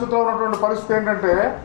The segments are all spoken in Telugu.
పరిస్థితి ఏంటంటే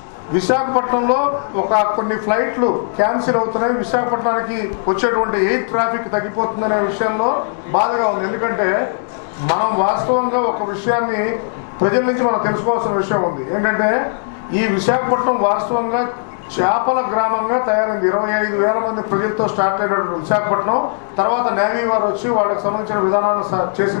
విశాఖపట్నంలో ఒక కొన్ని ఫ్లైట్లు క్యాన్సిల్ అవుతున్నాయి. విశాఖపట్నానికి వచ్చేటువంటి ఎయిర్ ట్రాఫిక్ తగ్గిపోతుందనే విషయంలో బాధగా ఉంది. ఎందుకంటే మనం వాస్తవంగా ఒక విషయాన్ని ప్రజల నుంచి మనం తెలుసుకోవాల్సిన విషయం ఉంది. ఏంటంటే ఈ విశాఖపట్నం వాస్తవంగా చేపల గ్రామంగా తయారైంది. ఇరవై ఐదు వేల మంది ప్రజలతో స్టార్ట్ అయినటువంటి విశాఖపట్నం. తర్వాత నేవీ వారు వచ్చి వాళ్ళకి సంబంధించిన విధానాలు చేసిన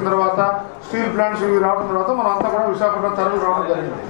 తర్వాత స్టీల్ ప్లాంట్స్ ఇవి రావడం తర్వాత మనం అంతా కూడా విశాఖపట్నం తరలి రావడం జరిగింది.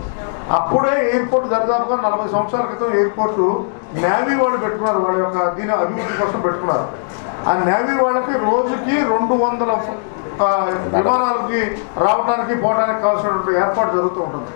అప్పుడే ఎయిర్పోర్ట్ దరిదాపుగా నలభై సంవత్సరాల క్రితం ఎయిర్పోర్ట్ నేవీ వాళ్ళు పెట్టుకున్నారు. వాళ్ళ యొక్క దీని అభివృద్ధి కోసం పెట్టుకున్నారు. ఆ నేవీ వాళ్ళకి రోజుకి రెండు వందల విమానాలకి రావడానికి పోవడానికి కావాల్సినటువంటి ఏర్పాటు జరుగుతూ ఉంటుంది.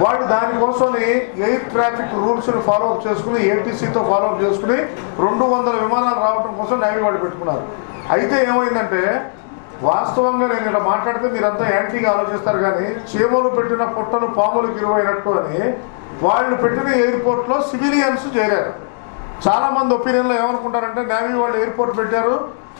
వాళ్ళు దానికోసమని ఎయిర్ ట్రాఫిక్ రూల్స్ని ఫాలో అప్ చేసుకుని ఏటీసీతో ఫాలో అప్ చేసుకుని రెండు వందల విమానాలు రావడం కోసం నేవీ వాళ్ళు పెట్టుకున్నారు. అయితే ఏమైందంటే వాస్తవంగా నేను ఇలా మాట్లాడితే మీరంతా యాంటీగా ఆలోచిస్తారు కానీ చీమలు పెట్టిన పుట్టలు పాములకు ఇరువైనట్టు అని వాళ్ళు పెట్టిన ఎయిర్పోర్ట్లో సివిలియన్స్ చేరారు. చాలామంది ఒపీనియన్లో ఏమనుకుంటారంటే నేవీ వాళ్ళు ఎయిర్పోర్ట్ పెట్టారు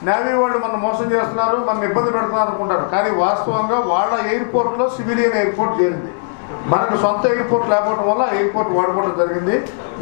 నేవీ వాళ్ళు మనం మోసం చేస్తున్నారు మనం ఇబ్బంది పెడుతున్నారు అనుకుంటారు. కానీ వాస్తవంగా వాళ్ళ ఎయిర్పోర్ట్లో సివిలియన్ ఎయిర్పోర్ట్ చేరింది. మనకు సొంత ఎయిర్పోర్ట్ లేకపోవడం వల్ల ఎయిర్పోర్ట్ వాడుకోవడం జరిగింది.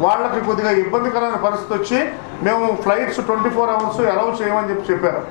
వాళ్ళకి కొద్దిగా ఇబ్బందికరమైన పరిస్థితి వచ్చి మేము flights twenty four hours allow చేయమని చెప్పి చెప్పారు.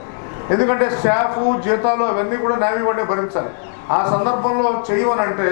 ఎందుకంటే స్టాఫ్ జీతాలు అవన్నీ కూడా నేవీ వాడే భరించాలి. ఆ సందర్భంలో చేయమనంటే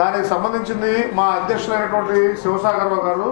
దానికి సంబంధించింది మా అధ్యక్షులైనటువంటి శివసాగరరావు గారు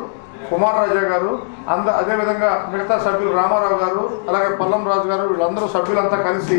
కుమార్ రాజా గారు అంద అదేవిధంగా మిగతా సభ్యులు రామారావు గారు అలాగే పల్లం రాజు గారు వీళ్ళందరూ సభ్యులంతా కలిసి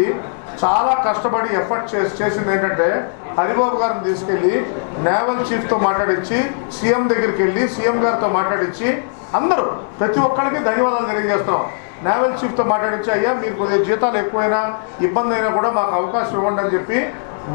చాలా కష్టపడి ఎఫర్ట్ చేసి చేసింది ఏంటంటే హరిబాబు గారిని తీసుకెళ్ళి నేవల్ చీఫ్తో మాట్లాడించి సీఎం దగ్గరికి వెళ్ళి సీఎం గారితో మాట్లాడించి అందరూ ప్రతి ఒక్కరికి ధన్యవాదాలు తెలియజేస్తున్నాం. నేవల్ చీఫ్తో మాట్లాడించి అయ్యా మీరు కొద్దిగా జీతాలు ఎక్కువైనా ఇబ్బంది అయినా కూడా మాకు అవకాశం ఇవ్వండి అని చెప్పి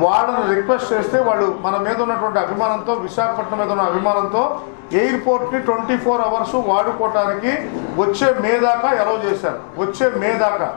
వాళ్ళని రిక్వెస్ట్ చేస్తే వాళ్ళు మన మీద ఉన్నటువంటి అభిమానంతో విశాఖపట్నం మీద ఉన్న అభిమానంతో ఎయిర్పోర్ట్ని ట్వంటీ ఫోర్ అవర్స్ వాడుకోవటానికి వచ్చే మే దాకా ఎలవ్ చేశారు. వచ్చే మే దాకా.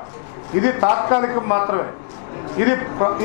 ఇది తాత్కాలికం మాత్రమే. ఇది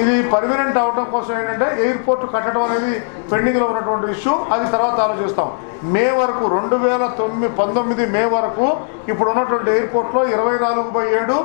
ఇది పర్మినెంట్ అవడం కోసం ఏంటంటే ఎయిర్పోర్ట్ కట్టడం అనేది పెండింగ్లో ఉన్నటువంటి ఇష్యూ. అది తర్వాత ఆలోచిస్తాం. మే వరకు రెండు వేల తొమ్మిది పంతొమ్మిది మే వరకు ఇప్పుడు ఉన్నటువంటి ఎయిర్పోర్ట్లో ఇరవై నాలుగు బై ఏడు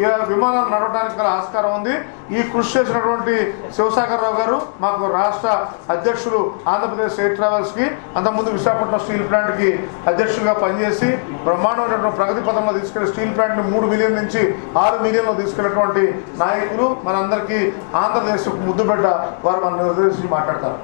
ఈ విమానాలు నడవడానికి గల ఆస్కారం ఉంది. ఈ కృషి చేసినటువంటి శివసాగర్ రావు గారు మాకు రాష్ట్ర అధ్యక్షులు ఆంధ్రప్రదేశ్ ఎయిర్ ట్రావెల్స్కి అంతకుముందు విశాఖపట్నం స్టీల్ ప్లాంట్కి అధ్యక్షులుగా పనిచేసి బ్రహ్మాండమైనటువంటి ప్రగతి పథంలో తీసుకెళ్ళి స్టీల్ ప్లాంట్ని మూడు మిలియన్ నుంచి ఆరు మిలియన్లో తీసుకెళ్ళినటువంటి నాయకులు మనందరికీ ఆంధ్రప్రదేశ్ ముద్దుబిడ్డ వారు మన ఉద్దేశించి మాట్లాడతారు.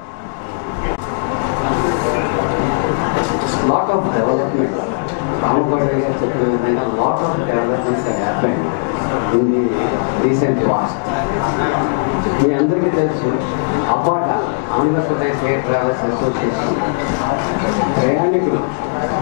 Lot of development. Ramapalli చెప్పిన విధంగా lot of developments have in the recent recent మీ అందరికీ తెలుసు అపాట ఆంధ్రప్రదేశ్ ఎయిర్ ట్రావెల్స్ అసోసియేషన్. ప్రయాణికులు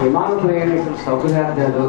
విమాన ప్రయాణికులు సౌకర్యార్థాలు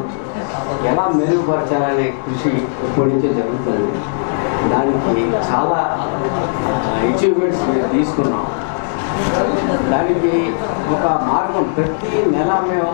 ఎలా మెరుగుపరచాలనే కృషి ఇప్పటి నుంచే జరుగుతుంది. దానికి చాలా అచీవ్మెంట్స్ మేము తీసుకున్నాం. దానికి ఒక మార్గం ప్రతి నెల మేము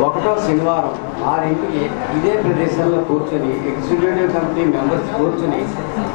ఒకటో శనివారం ఆరింటికి ఇదే ప్రదేశంలో కూర్చొని ఎగ్జిక్యూటివ్ కమిటీ మెంబర్స్ కూర్చొని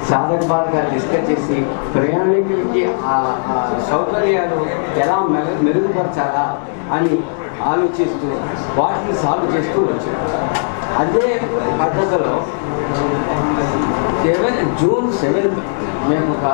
సాధక బాధగా డిస్కస్ చేసి ప్రయాణికులకి ఆ సౌకర్యాలు ఎలా మె- మెరుగుపరచాలా అని ఆలోచిస్తూ వాటిని సాల్వ్ చేస్తూ వచ్చారు. అదే పద్ధతిలో సెవెన్ జూన్ సెవెన్త్ మేము ఒక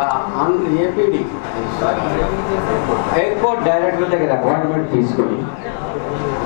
ఆంధ్ర ఏపీడి ఎయిర్పోర్ట్ డైరెక్టర్ దగ్గర అపాయింట్మెంట్ తీసుకుని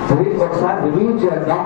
తిరిగి ఒకసారి రివ్యూ చేద్దాం.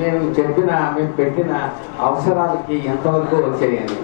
మేము చెప్పిన మేము పెట్టిన అవసరాలకి ఎంతవరకు వచ్చాయని.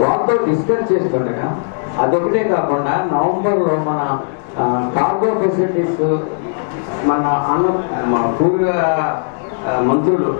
వాళ్ళతో డిస్కస్ చేస్తుండగా అదొకటే కాకుండా నవంబర్లో మన కార్గో ఫెసిలిటీస్ మన అన్న మన పూర్వ మంత్రులు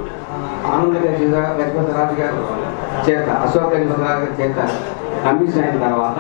ఆనంద లక్ష్మణ్ గారు చేత అశోక్ గజపతి గారి చేత కమిషన్ అయిన తర్వాత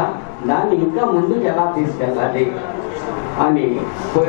దాన్ని ఇంకా ముందుకు ఎలా తీసుకెళ్ళాలి? అని.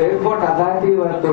ఎయిర్పోర్ట్ అథారిటీ వారితో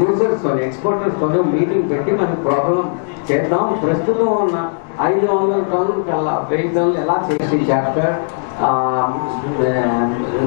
యూజర్స్ ఎక్స్పోర్టర్స్తో మీటింగ్ పెట్టి మనకి ప్రాబ్లం చేద్దాం. ప్రస్తుతం ఉన్న ఐదు వందల టన్నులు కల్లా వెయ్యి టన్నులు ఎలా చేసి chapter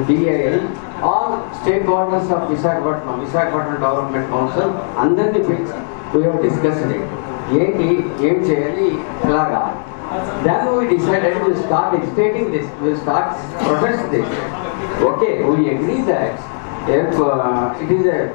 DIL all stakeholders of Visakhapatnam Visakhapatnam development council అందరినీ పిలిచి వీఆర్ డిస్కస్డ్ ఏంటి ఏం చేయాలి ఇలాగా దాన్ని we decided to start agitating this, we'll start. Okay, we agree that if uh, it is a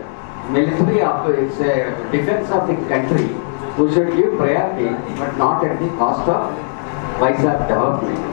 military, it's a defense of the country, we should give priority, but not at the cost of Vizag development.